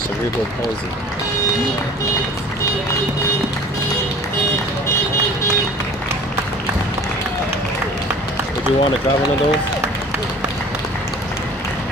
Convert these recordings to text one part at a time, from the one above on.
cerebral palsy. Would you want to drive one of those?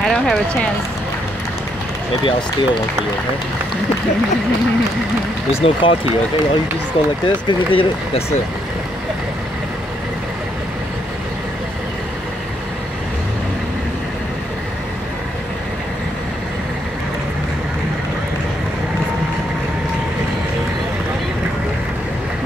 I don't have a chance. Maybe I'll steal one for you, okay? There's no car key, okay? All you just go like this, that's it.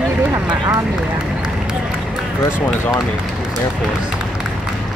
Maybe have my army. ah. First one is Army, it's Air Force.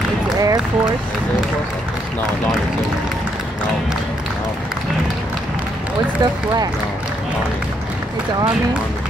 It's Air Force. Is it Air Force? No, it's Army too. No, no, What's the flag? no, Army, It's Army. Army.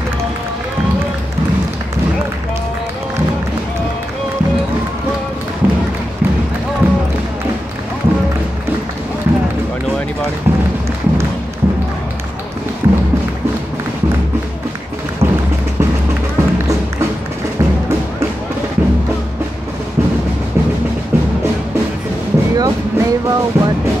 Naval what?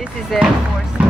This is Air Force.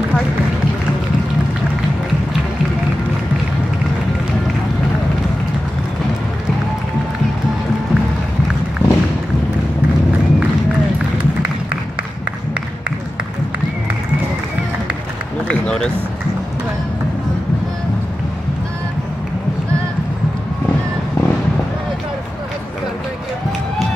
ballpark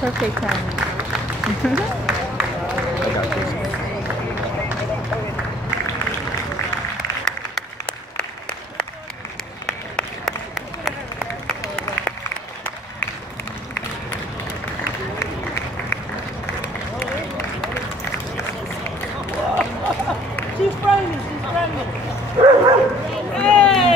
Perfect timing. I got this.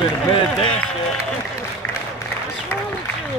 Been a minute dance. What's wrong with you?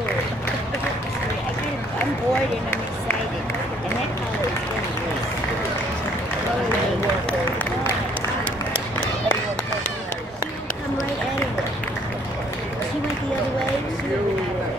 I'm bored and I'm excited. And that color is very nice. Come right of it. She went the other way, she would be out of it.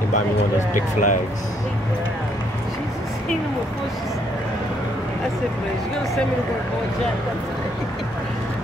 You buy me one of those big flags. She's just seen them before she's. I said, man, she's gonna send me to work all jacked up.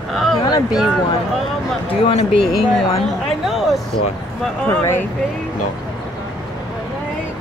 Oh, You wanna be God, one? my arm, my Do you want to be in my one? I know. It's What? My arm, Parade? my face, No. my leg.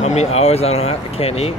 How many hours I don't have, I can't eat?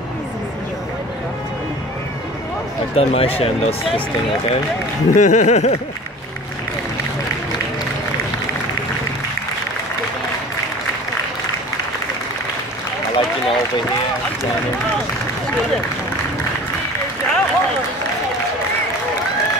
I've done my share in this, this thing, okay? over here.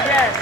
Yes.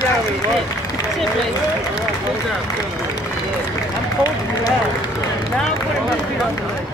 Yeah, we Sit, baby. I'm holding you out. Now I'm putting my feet on the leg.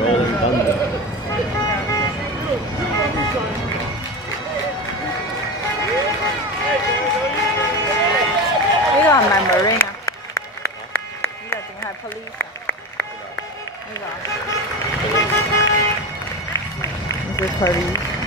Rolling thunder. Marina. You got to have police. You got. This is police.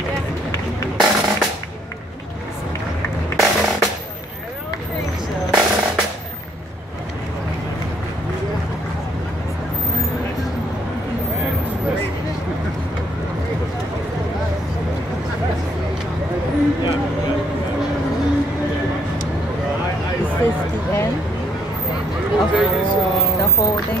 The whole thing?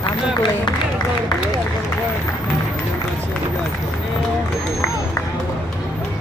Probably.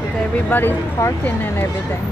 Because everybody's parking and everything.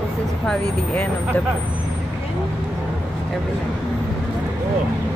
This is probably the end of the everything. Oh.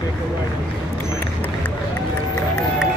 Thank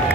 you.